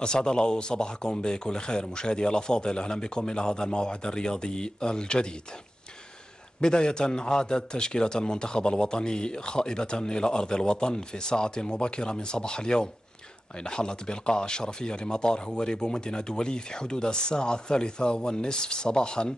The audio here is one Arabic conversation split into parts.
أسعد الله صباحكم بكل خير. مشاهدي الأفاضل أهلا بكم إلى هذا الموعد الرياضي الجديد. بداية عادت تشكيلة المنتخب الوطني خائبة إلى أرض الوطن في ساعة مبكرة من صباح اليوم. أين حلت بالقاعة الشرفية لمطار هواري بومدينة دولي في حدود الساعة الثالثة والنصف صباحا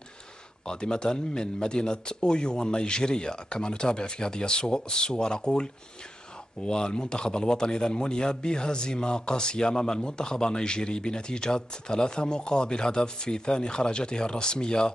قادمة من مدينة أويو النيجيرية. كما نتابع في هذه الصور أقول والمنتخب الوطني إذا مني بهزيمة قاسية أمام المنتخب النيجيري بنتيجة ثلاثة مقابل هدف في ثاني خرجته الرسمية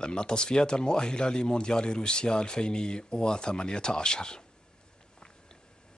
ضمن التصفيات المؤهلة لمونديال روسيا 2018